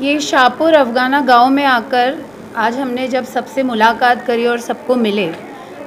ये शाहपुर अफगाना गाँव में आकर आज हमने जब सबसे मुलाकात करी और सबको मिले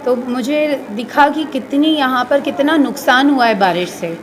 तो मुझे दिखा कि कितनी यहाँ पर कितना नुकसान हुआ है बारिश से।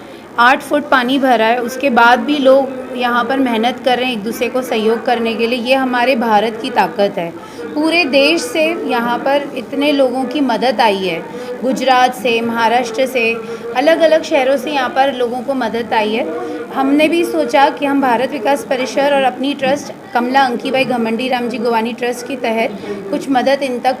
आठ फुट पानी भरा है, उसके बाद भी लोग यहाँ पर मेहनत कर रहे हैं एक दूसरे को सहयोग करने के लिए। ये हमारे भारत की ताकत है। पूरे देश से यहाँ पर इतने लोगों की मदद आई है। गुजरात से महाराष्ट्र से अलग अलग शहरों से यहाँ पर लोगों को मदद आई है। हमने भी सोचा कि हम भारत विकास परिषद और अपनी ट्रस्ट कमला अंकीबाई घमंडी राम जी गोवानी ट्रस्ट के तहत कुछ मदद इन तक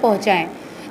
पहुँचाएँ।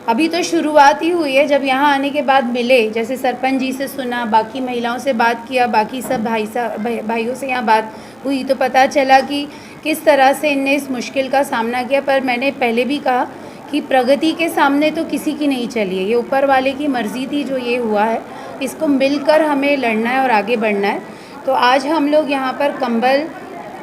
अभी तो शुरुआत ही हुई है जब यहाँ आने के बाद मिले जैसे सरपंच जी से सुना बाकी महिलाओं से बात किया बाकी सब भाई साहब भाई, भाइयों से यहाँ बात हुई तो पता चला कि किस तरह से इनने इस मुश्किल का सामना किया पर मैंने पहले भी कहा कि प्रगति के सामने तो किसी की नहीं चली है। ये ऊपर वाले की मर्ज़ी थी जो ये हुआ है। इसको मिलकर हमें लड़ना है और आगे बढ़ना है। तो आज हम लोग यहाँ पर कंबल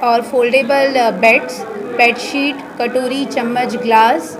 और फोल्डेबल बेड्स, बेडशीट, कटोरी, चम्मच, ग्लास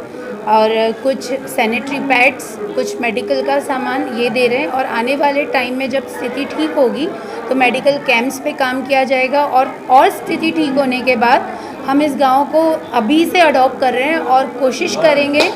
और कुछ सैनिटरी पैड्स, कुछ मेडिकल का सामान ये दे रहे हैं। और आने वाले टाइम में जब स्थिति ठीक होगी तो मेडिकल कैंप्स पे काम किया जाएगा और और स्थिति ठीक होने के बाद हम इस गांव को अभी से अडॉप्ट कर रहे हैं और कोशिश करेंगे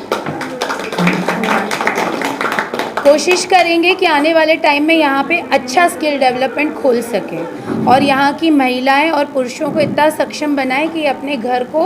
कोशिश करेंगे कि आने वाले टाइम में यहाँ पे अच्छा स्किल डेवलपमेंट खोल सकें और यहाँ की महिलाएं और पुरुषों को इतना सक्षम बनाएं कि अपने घर को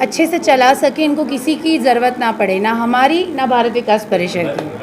अच्छे से चला सकें इनको किसी की ज़रूरत ना पड़े ना हमारी ना भारत विकास परिषद की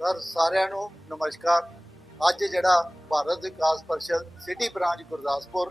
ਸਰ ਸਾਰਿਆਂ ਨੂੰ ਨਮਸਕਾਰ ਅੱਜ ਜਿਹੜਾ ਭਾਰਤ ਵਿਕਾਸ ਪਰਿਸ਼ਦ ਸਿਟੀ ਬ੍ਰਾਂਚ ਗੁਰਦਾਸਪੁਰ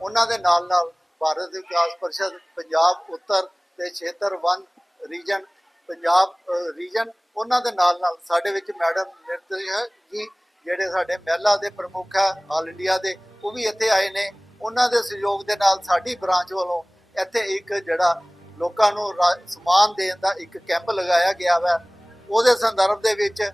ਉਹਨਾਂ ਦੇ ਨਾਲ ਨਾਲ ਭਾਰਤ ਵਿਕਾਸ ਪਰਿਸ਼ਦ, ਪੰਜਾਬ ਉੱਤਰ ਤੇ ਖੇਤਰ 1 ਰੀਜਨ, ਪੰਜਾਬ ਰੀਜਨ, ਉਹਨਾਂ ਦੇ ਨਾਲ ਨਾਲ ਸਾਡੇ ਵਿੱਚ ਮੈਡਮ ਨਿਰਦੇਸ਼ ਜੀ, ਜਿਹੜੇ ਸਾਡੇ ਮਹਿਲਾ ਦੇ ਪ੍ਰਮੁੱਖ ਹੈ ਆਲ ਇੰਡੀਆ ਦੇ, ਉਹ ਵੀ ਇੱਥੇ ਆਏ ਨੇ। ਉਹਨਾਂ ਦੇ ਸਹਿਯੋਗ ਦੇ ਨਾਲ ਸਾਡੀ ਬ੍ਰਾਂਚ ਵੱਲੋਂ ਇੱਥੇ ਇੱਕ ਜਿਹੜਾ ਲੋਕਾਂ ਨੂੰ ਰਾ- ਸਮਾਨ ਦੇਣ ਦਾ ਇੱਕ ਕੈਂਪ ਲਗਾਇਆ ਗਿਆ ਵਾ। ਉਹਦੇ ਸੰਦਰਭ ਦੇ ਵਿੱਚ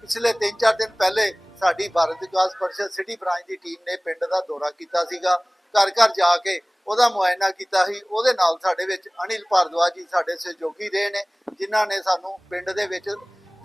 ਪਿਛਲੇ 3-4 ਦਿਨ ਪਹਿਲੇ ਸਾਡੀ ਭਾਰਤ ਵਿਕਾਸ ਪਰਿਸ਼ਦ ਸਿਟੀ ਬ੍ਰਾਂਚ ਦੀ ਟੀਮ ਨੇ ਪਿੰਡ ਦਾ ਦੌਰਾ ਕੀਤਾ ਸੀਗਾ। ਘਰ ਘਰ ਜਾ ਕੇ ਉਹਦਾ ਮੁਆਇਨਾ ਕੀਤਾ ਸੀ। ਉਹਦੇ ਨਾਲ ਸਾਡੇ ਵਿੱਚ ਅਨਿਲ ਭਾਰਦਵਾਜ ਜੀ ਸਾਡੇ ਸਹਿਯੋਗੀ ਰਹੇ ਨੇ, ਜਿਨ੍ਹਾਂ ਨੇ ਸਾਨੂੰ ਪਿੰਡ ਦੇ ਵਿੱਚ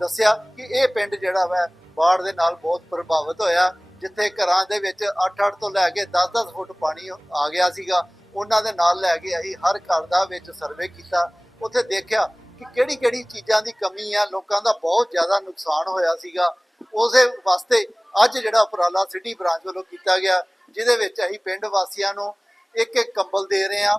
ਦੱਸਿਆ ਕਿ ਇਹ ਪਿੰਡ ਜਿਹੜਾ ਵਾ ਬਾੜ ਦੇ ਨਾਲ ਬਹੁਤ ਪ੍ਰਭਾਵਿਤ ਹੋਇਆ, ਜਿੱਥੇ ਘਰਾਂ ਦੇ ਵਿੱਚ 8-8 ਤੋਂ ਲੈ ਕੇ 10-10 ਫੁੱਟ ਪਾਣੀ ਆ ਗਿਆ ਸੀਗਾ। ਉਹਨਾਂ ਦੇ ਨਾਲ ਲੈ ਕੇ ਅਸੀਂ ਹਰ ਘਰ ਦਾ ਵਿੱਚ ਸਰਵੇ ਕੀਤਾ। ਉੱਥੇ ਦੇਖਿਆ ਕਿ ਕਿਹੜੀ ਕਿਹੜੀ ਚੀਜ਼ਾਂ ਦੀ ਕਮੀ ਆ, ਲੋਕਾਂ ਦਾ ਬਹੁਤ ਜ਼ਿਆਦਾ ਨੁਕਸਾਨ ਹੋਇਆ ਸੀਗਾ। ਉਸੇ ਵਾਸਤੇ ਅੱਜ ਜਿਹੜਾ ਉਪਰਾਲਾ ਸਿਟੀ ਬ੍ਰਾਂਚ ਵੱਲੋਂ ਕੀਤਾ ਗਿਆ, ਜਿਹਦੇ ਵਿੱਚ ਅਸੀਂ ਪਿੰਡ ਵਾਸੀਆਂ ਨੂੰ ਇੱਕ ਇੱਕ ਕੰਬਲ ਦੇ ਰਹੇ ਹਾਂ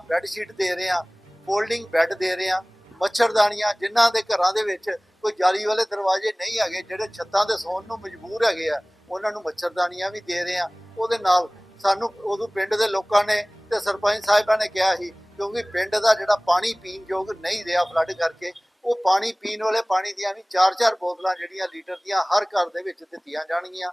ਬੈੱਡ ਸ਼ੀਟ ਦੇ ਰਹੇ ਹਾਂ ਫੋਲਡਿੰਗ ਬੈੱਡ ਦੇ ਰਹੇ ਹਾਂ, ਮੱਛਰਦਾਨੀਆਂ ਜਿਨ੍ਹਾਂ ਦੇ ਘਰਾਂ ਦੇ ਵਿੱਚ ਕੋਈ ਜਾਲੀ ਵਾਲੇ ਦਰਵਾਜ਼ੇ ਨਹੀਂ ਹੈਗੇ, ਜਿਹੜੇ ਛੱਤਾਂ ਤੇ ਸੌਣ ਨੂੰ ਮਜਬੂਰ ਹੈਗੇ ਆ, ਉਹਨਾਂ ਨੂੰ ਮੱਛਰਦਾਨੀਆਂ ਵੀ ਦੇ ਰਹੇ ਆ ਉਹਦੇ ਨਾਲ ਸਾਨੂੰ ਉਦੋਂ ਪਿੰਡ ਦੇ ਲੋਕਾਂ ਨੇ ਤੇ ਸਰਪੰਚ ਸਾਹਿਬਾਂ ਨੇ ਕਿਹਾ ਸੀ, ਕਿਉਂਕਿ ਪਿੰਡ ਦਾ ਜਿਹੜਾ ਪਾਣੀ ਪੀਣ ਯੋਗ ਨਹੀਂ ਰਿਹਾ ਫਲੱਡ ਕਰਕੇ, ਉਹ ਪਾਣੀ ਪੀਣ ਵਾਲੇ ਪਾਣੀ ਦੀਆਂ ਵੀ 4-4 ਬੋਤਲਾਂ ਜਿਹੜੀਆਂ ਲੀਟਰ ਦੀਆਂ ਹਰ ਘਰ ਦੇ ਵਿੱਚ ਦਿੱਤੀਆਂ ਜਾਣਗੀਆਂ।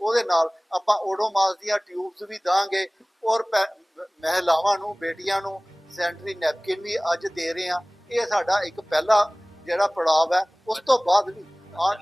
ਉਹਦੇ ਨਾਲ ਆਪਾਂ ਓਡੋਮਾਸ ਦੀਆਂ ਟਿਊਬਸ ਵੀ ਦਾਂਗੇ ਔਰ ਪੈ- ਮਹਿਲਾਵਾਂ ਨੂੰ, ਬੇਟੀਆਂ ਨੂੰ, ਸੈਂਟਰੀ ਨੈਪਕਿਨ ਵੀ ਅੱਜ ਦੇ ਰਹੇ ਆ ਇਹ ਸਾਡਾ ਇੱਕ ਪਹਿਲਾ ਜਿਹੜਾ ਪੜਾਵ ਹੈ, ਉਸ ਤੋਂ ਬਾਅਦ ਵੀ ਆ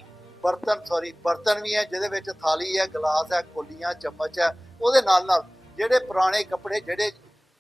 ਬਰਤਨ ਸੌਰੀ ਬਰਤਨ ਵੀ ਹੈ, ਜਿਹਦੇ ਵਿੱਚ ਥਾਲੀ ਹੈ, ਗਲਾਸ ਹੈ, ਕੋਲੀਆਂ, ਚਮਚ ਹੈ। ਉਹਦੇ ਨਾਲ ਨਾਲ ਜਿਹੜੇ ਪੁਰਾਣੇ ਕੱਪੜੇ, ਜਿਹੜੇ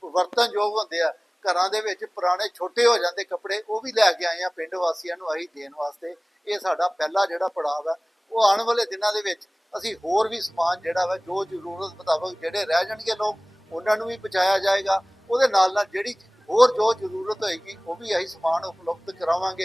ਵਰਤਨਯੋਗ ਹੁੰਦੇ ਆ, ਘਰਾਂ ਦੇ ਵਿੱਚ ਪੁਰਾਣੇ ਛੋਟੇ ਹੋ ਜਾਂਦੇ ਕੱਪੜੇ, ਉਹ ਵੀ ਲੈ ਕੇ ਆਏ ਆ ਪਿੰਡ ਵਾਸੀਆਂ ਨੂੰ ਅਸੀਂ ਦੇਣ ਵਾਸਤੇ। ਇਹ ਸਾਡਾ ਪਹਿਲਾ ਜਿਹੜਾ ਪੜਾਅ ਹੈ। ਉਹ ਆਉਣ ਵਾਲੇ ਦਿਨਾਂ ਦੇ ਵਿੱਚ ਅਸੀਂ ਹੋਰ ਵੀ ਸਮਾਨ ਜਿਹੜਾ ਵਾ, ਜੋ ਜ਼ਰੂਰਤ ਮੁਤਾਬਕ ਜਿਹੜੇ ਰਹਿ ਜਾਣਗੇ ਲੋਕ ਉਹਨਾਂ ਨੂੰ ਵੀ ਪਹੁੰਚਾਇਆ ਜਾਏਗਾ। ਉਹਦੇ ਨਾਲ ਨਾਲ ਜਿਹੜੀ ਹੋਰ ਜੋ ਜ਼ਰੂਰਤ ਹੋਏਗੀ, ਉਹ ਵੀ ਅਸੀਂ ਸਮਾਨ ਉਪਲਬਧ ਕਰਾਵਾਂਗੇ।